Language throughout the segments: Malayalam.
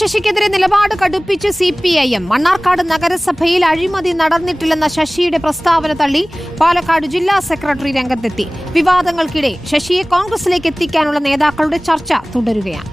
ശശിക്കെതിരെ നിലപാട് കടുപ്പിച്ച് C P I M. Mannarkkad നഗരസഭയിൽ അഴിമതി നടന്നിട്ടില്ലെന്ന ശശിയുടെ പ്രസ്താവന തള്ളി പാലക്കാട് ജില്ലാ സെക്രട്ടറി രംഗത്തെത്തി. വിവാദങ്ങൾക്കിടെ ശശിയെ കോൺഗ്രസിലേക്ക് എത്തിക്കാനുള്ള നേതാക്കളുടെ ചർച്ച തുടരുകയാണ്.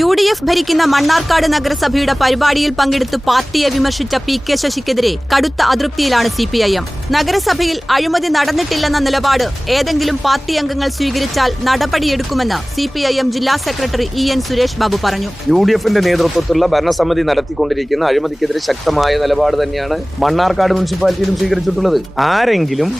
യു ഡി എഫ് ഭരിക്കുന്ന മണ്ണാർക്കാട് നഗരസഭയുടെ പരിപാടിയിൽ പങ്കെടുത്ത് പാർട്ടിയെ വിമർശിച്ച പി കെ ശശിക്കെതിരെ കടുത്ത അതൃപ്തിയിലാണ് സി പി ഐ എം. നഗരസഭയിൽ അഴിമതി നടന്നിട്ടില്ലെന്ന നിലപാട് ഏതെങ്കിലും പാർട്ടി അംഗങ്ങൾ സ്വീകരിച്ചാൽ നടപടിയെടുക്കുമെന്ന് സി പി ഐ എം ജില്ലാ secretary E N Suresh Babu പറഞ്ഞു. യു ഡി എഫിന്റെ നേതൃത്വത്തിലുള്ള ഭരണസമിതി നടത്തിക്കൊണ്ടിരിക്കുന്ന അഴിമതിക്കെതിരെ ശക്തമായ നിലപാട് തന്നെയാണ് മണ്ണാർക്കാട് മുനിസിപ്പാലിറ്റിയിലും സ്വീകരിച്ചിട്ടുള്ളത്. ആരെങ്കിലും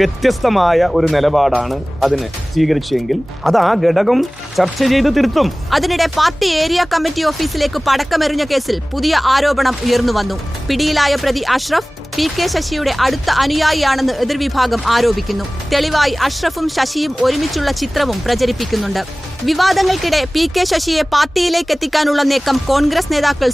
വ്യത്യസ്തമായ ഒരു നിലപാടാണ് അതിന് സ്വീകരിച്ചെങ്കിൽ അത് ആ ഘടകം ചർച്ച ചെയ്ത് തിരുത്തും. അതിനിടെ പാർട്ടി ഏരിയ കമ്മിറ്റി ഓഫീസിലേക്ക് പടക്കമെറിഞ്ഞ കേസിൽ പുതിയ ആരോപണം ഉയർന്നു വന്നു. പിടിയിലായ പ്രതി അഷ്റഫ് പി കെ ശശിയുടെ അടുത്ത അനുയായിയാണെന്ന് എതിർവിഭാഗം ആരോപിക്കുന്നു. തെളിവായി അഷ്റഫും ശശിയും ഒരുമിച്ചുള്ള ചിത്രവും പ്രചരിപ്പിക്കുന്നുണ്ട്. വിവാദങ്ങൾക്കിടെ പി കെ ശശിയെ പാർട്ടിയിലേക്ക് എത്തിക്കാനുള്ള നീക്കം കോൺഗ്രസ് നേതാക്കൾ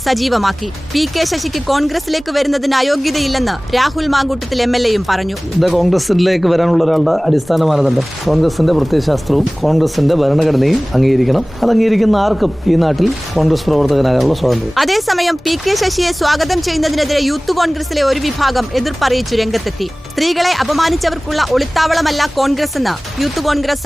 സജീവമാക്കി. പി കെ ശശിക്ക് കോൺഗ്രസിലേക്ക് വരുന്നതിന് അയോഗ്യതയില്ലെന്ന് രാഹുൽ മാങ്കൂട്ടത്തിൽ എം എൽ എയും പറഞ്ഞു. ഇത് കോൺഗ്രസിലേക്ക് വരാനുള്ള ഒരാളുടെ അടിസ്ഥാന മാനദണ്ഡം കോൺഗ്രസിന്റെ പ്രത്യയശാസ്ത്രവും കോൺഗ്രസിന്റെ ഭരണഘടനയും അംഗീകരിക്കണം. അത് അംഗീകരിക്കുന്ന ആർക്കും ഈ നാട്ടിൽ കോൺഗ്രസ് പ്രവർത്തകനാകാനുള്ള സ്വാതന്ത്ര്യം. അതേസമയം പി കെ ശശിയെ സ്വാഗതം ചെയ്യുന്നതിനെതിരെ യൂത്ത് കോൺഗ്രസിലെ ഒരു വിഭാഗം എതിർപ്പറിയിച്ചു രംഗത്തെത്തി. സ്ത്രീകളെ അപമാനിച്ചവർക്കുള്ള ഒളിത്താവളമല്ല കോൺഗ്രസ് എന്ന് യൂത്ത് കോൺഗ്രസ്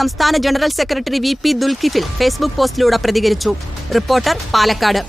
സംസ്ഥാന general secretary V P Dulkifil Facebook പോസ്റ്റിലൂടെ പ്രതികരിച്ചു. റിപ്പോർട്ടർ പാലക്കാട്.